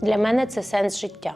Для мене це сенс життя.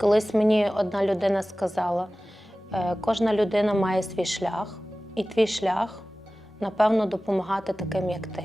Колись мені одна людина сказала: е, кожна людина має свій шлях, і твій шлях, напевно, допомагати таким, як ти,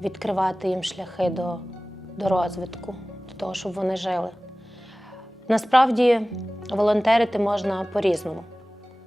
відкривати їм шляхи до, до розвитку, до того, щоб вони жили. Насправді волонтерити можна по-різному.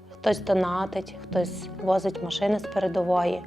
Хтось донатить, хтось возить машини з передової,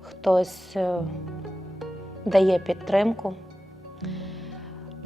хтось е, дає підтримку.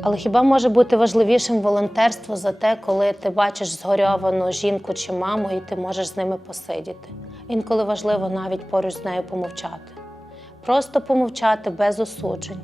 Але хіба може бути важливішим волонтерство за те, коли ти бачиш згорьовану жінку чи маму, і ти можеш з ними посидіти? Інколи важливо навіть поруч з нею помовчати. Просто помовчати без осуджень.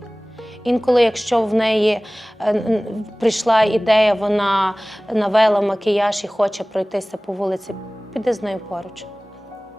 Інколи, якщо в неї е, прийшла ідея, вона навела макіяж і хоче пройтися по вулиці, піди з нею поруч.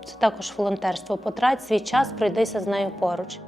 Це також волонтерство. Потрать свій час, пройдися з нею поруч.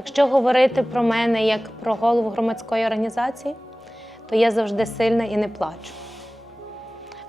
Якщо говорити про мене як про голову громадської організації, то я завжди сильна і не плачу.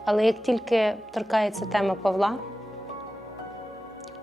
Але як тільки торкається тема Павла,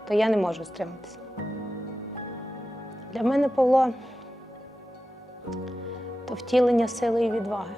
то я не можу стриматися. Для мене Павло то втілення сили і відваги.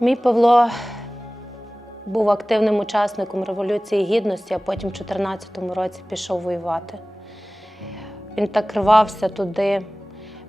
Мій Павло був активним учасником Революції Гідності, а потім в 2014 році пішов воювати. Він так рвався туди.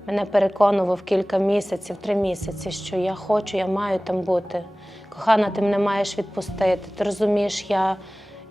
Мене переконував кілька місяців, три місяці, що я хочу, я маю там бути. Кохана, ти мене маєш відпустити. Ти розумієш, я,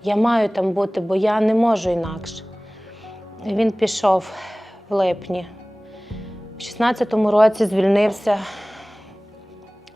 я маю там бути, бо я не можу інакше. Він пішов в липні. В 16-му році звільнився,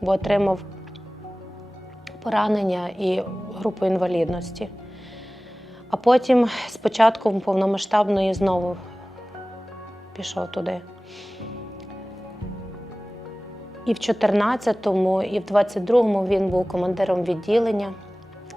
бо отримав поранення і групу інвалідності. А потім, з початком повномасштабної, знову пішов туди. І в 14-му, і в 22-му він був командиром відділення,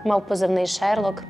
мав позивний Шерлок.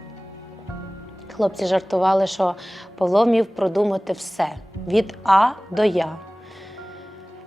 Хлопці жартували, що Павло вмів продумати все від А до Я.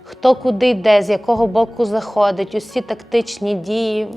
Хто куди йде, з якого боку заходить, усі тактичні дії,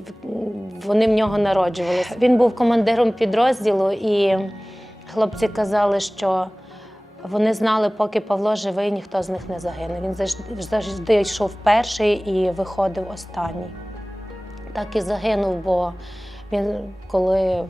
вони в нього народжувалися. Він був командиром підрозділу, і хлопці казали, що вони знали, поки Павло живий, ніхто з них не загине. Він завжди йшов перший і виходив останній. Так і загинув, бо він, коли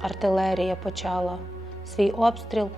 артилерія почала свій обстріл,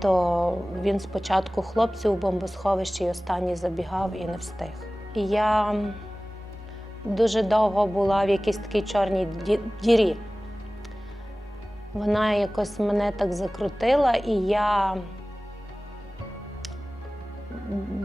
то він спочатку хлопців у бомбосховищі і останній забігав і не встиг. І я дуже довго була в якійсь такій чорній дірі. Вона якось мене так закрутила, і я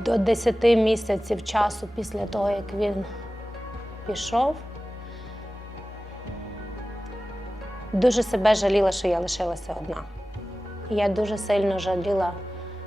до 10 місяців часу після того, як він пішов, дуже себе жаліла, що я лишилася одна. Я дуже сильно жаліла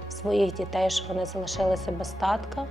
своїх дітей, що вони залишилися без татка.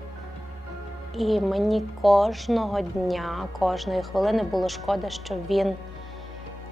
І мені кожного дня, кожної хвилини було шкода, що він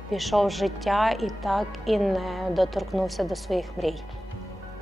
пішов з життя і так і не доторкнувся до своїх мрій,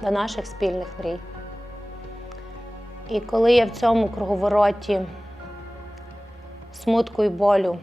до наших спільних мрій. І коли я в цьому круговороті смутку і болю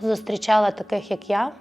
зустрічала таких, як я,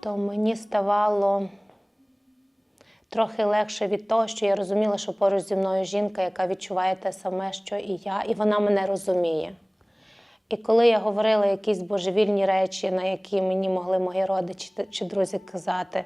то мені ставало трохи легше від того, що я розуміла, що поруч зі мною жінка, яка відчуває те саме, що і я, і вона мене розуміє. І коли я говорила якісь божевільні речі, на які мені могли мої родичі чи друзі казати,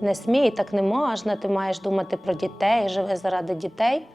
не смій, так не можна, ти маєш думати про дітей, живи заради дітей,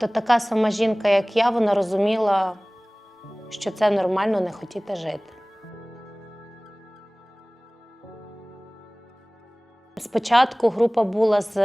то така сама жінка, як я, вона розуміла, що це нормально не хотіти жити. Спочатку група була з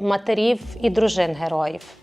матерів і дружин героїв.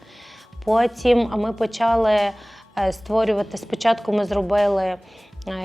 Потім ми почали е, створювати. Спочатку ми зробили е,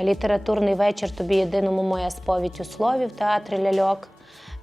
літературний вечір Тобі єдиному моя сповідь у слові в театрі ляльок.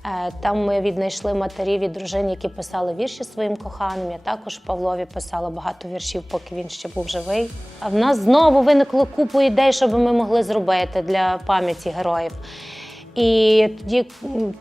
Е, Там ми віднайшли матерів і дружин, які писали вірші своїм коханим. Я також Павлові писала багато віршів, поки він ще був живий. А в нас знову виникло купу ідей, що би ми могли зробити для пам'яті героїв. І тоді,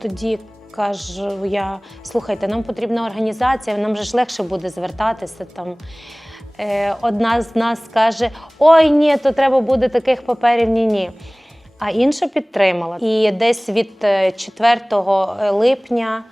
тоді кажу я: слухайте, нам потрібна організація, нам же ж легше буде звертатися там. Е, Одна з нас каже: Ой, ні, то треба буде таких паперів, ні, ні. А інша підтримала. І десь від е, 4 липня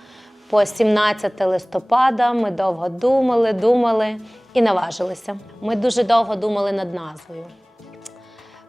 по 17 листопада. Ми довго думали, думали і наважилися. Ми дуже довго думали над назвою.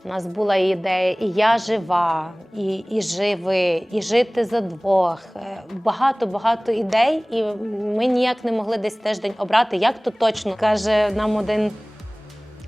У нас була ідея і я жива, і, і живи, і жити за двох. Е, Багато-багато ідей, і ми ніяк не могли десь тиждень обрати, як то точно. Каже нам один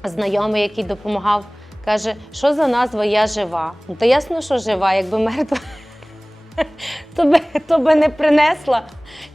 знайомий, який допомагав, каже, що за назва я жива. Ну, то ясно, що жива, якби мертва, то би не принесла.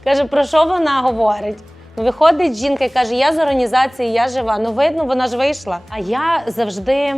Каже, про що вона говорить? Ну, Виходить жінка і каже, я з організації, я жива. Ну, видно, вона ж вийшла. А я завжди,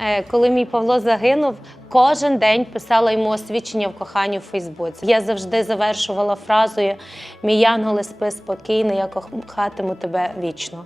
е, коли мій Павло загинув, кожен день писала йому освідчення в коханні в Фейсбуці. Я завжди завершувала фразою Мій янголе, спи спокійно, я кохатиму тебе вічно.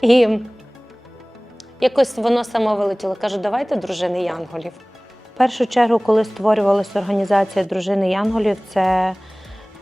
І якось воно само вилетіло. Кажу, давайте дружини янголів. В першу чергу, коли створювалася організація дружини янголів, це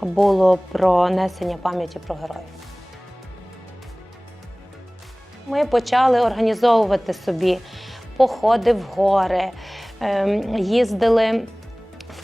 було про несення пам'яті про героїв. Ми почали організовувати собі походи в гори, ем, їздили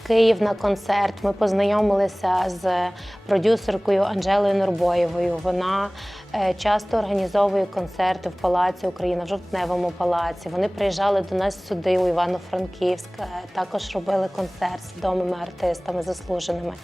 Київ на концерт. Ми познайомилися з продюсеркою Анжелою Норбоєвою. Вона е, часто організовує концерти в Палаці Україна, в Жовтневому палаці. Вони приїжджали до нас сюди, у Івано-Франківськ, е, також робили концерт з відомими артистами заслуженими.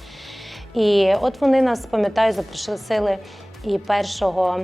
І от вони нас, пам'ятаю, запросили і першого.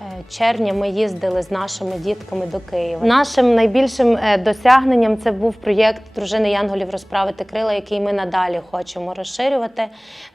Е, Червня ми їздили з нашими дітками до Києва. Нашим найбільшим е, досягненням це був проєкт Дружини Янголів розправити крила, який ми надалі хочемо розширювати.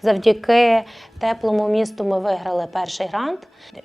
Завдяки теплому місту ми виграли перший грант.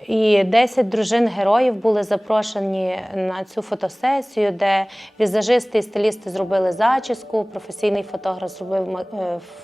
І 10 дружин героїв були запрошені на цю фотосесію, де візажисти і стилісти зробили зачіску, професійний фотограф зробив е,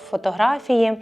фотографії.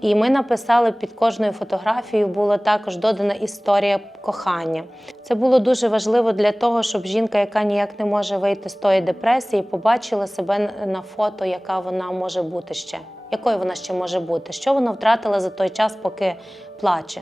І ми написали під кожною фотографією була також додана історія кохання. Це було дуже важливо для того, щоб жінка, яка ніяк не може вийти з тої депресії, побачила себе на- на фото, яка вона може бути ще, якою вона ще може бути, що вона втратила за той час, поки плаче.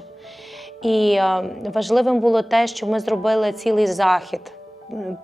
І е, важливим було те, що ми зробили цілий захід.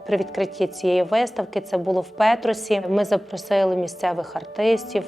При відкритті цієї виставки це було в Петросі. Ми запросили місцевих артистів,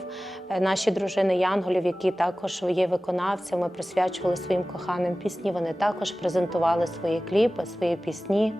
е, наші дружини Янголів, які також є виконавцями, присвячували своїм коханим пісні. Вони також презентували свої кліпи, свої пісні.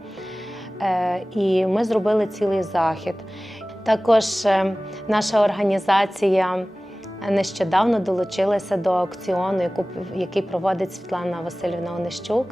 Е, І ми зробили цілий захід. Також е, наша організація нещодавно долучилася до аукціону, який проводить Світлана Васильівна Онищук.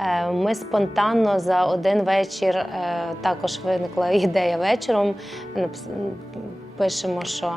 Е, Ми спонтанно за один вечір е, також виникла ідея вечором. Пишемо, що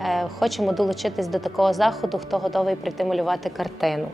е, хочемо долучитись до такого заходу, хто готовий прийти малювати картину.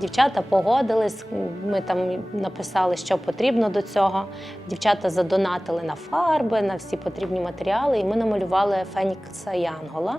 Дівчата погодились, ми там написали, що потрібно до цього. Дівчата задонатили на фарби, на всі потрібні матеріали, і ми намалювали Фенікса Янгола.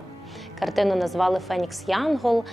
Картину назвали Фенікс Янгол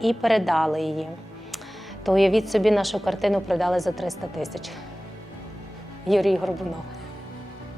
і передали її. То уявіть собі, нашу картину продали за 300 тисяч. Юрій Горбунов.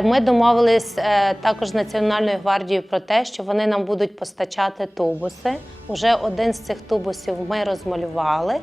Ми домовились е, також з Національною гвардією про те, що вони нам будуть постачати тубуси. Уже один з цих тубусів ми розмалювали,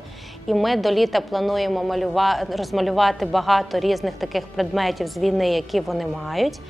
і ми до літа плануємо малюва... розмалювати багато різних таких предметів з війни, які вони мають.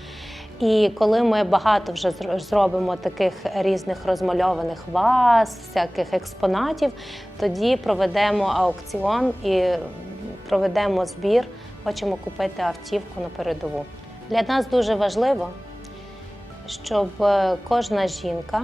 І коли ми багато вже зр- зробимо таких різних розмальованих ваз, всяких експонатів, тоді проведемо аукціон і проведемо збір. Хочемо купити автівку на передову. Для нас дуже важливо, щоб е, кожна жінка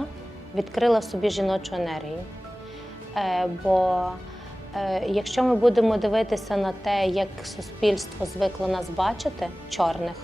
відкрила в собі жіночу енергію. Е, Бо е, якщо ми будемо дивитися на те, як суспільство звикло нас бачити, чорних,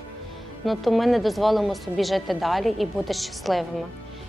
ну то ми не дозволимо собі жити далі і бути щасливими.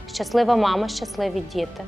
Щаслива мама, щасливі діти.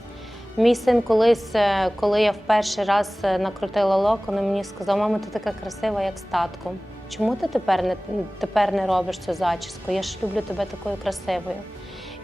Мій син колись, е, коли я в перший раз е, накрутила локони, мені сказав, мама, ти така красива, як з татком. Чому ти тепер не, тепер не робиш цю зачіску? Я ж люблю тебе такою красивою.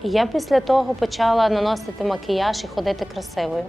І я після того почала наносити макіяж і ходити красивою.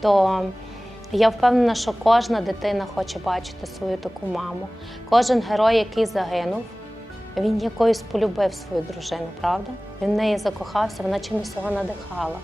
То я впевнена, що кожна дитина хоче бачити свою таку маму. Кожен герой, який загинув, він якоюсь полюбив свою дружину, правда? Він в неї закохався, вона чимось його надихала.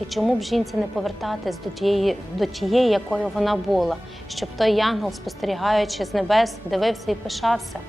І чому б жінці не повертатись до тієї, до тієї, якою вона була, щоб той янгол, спостерігаючи з небес, дивився і пишався,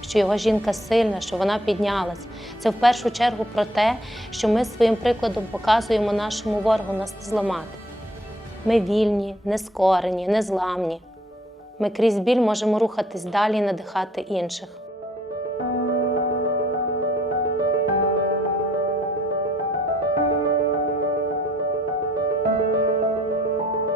що його жінка сильна, що вона піднялась. Це в першу чергу про те, що ми своїм прикладом показуємо нашому ворогу нас не зламати. Ми вільні, нескорені, незламні. Ми крізь біль можемо рухатись далі і надихати інших.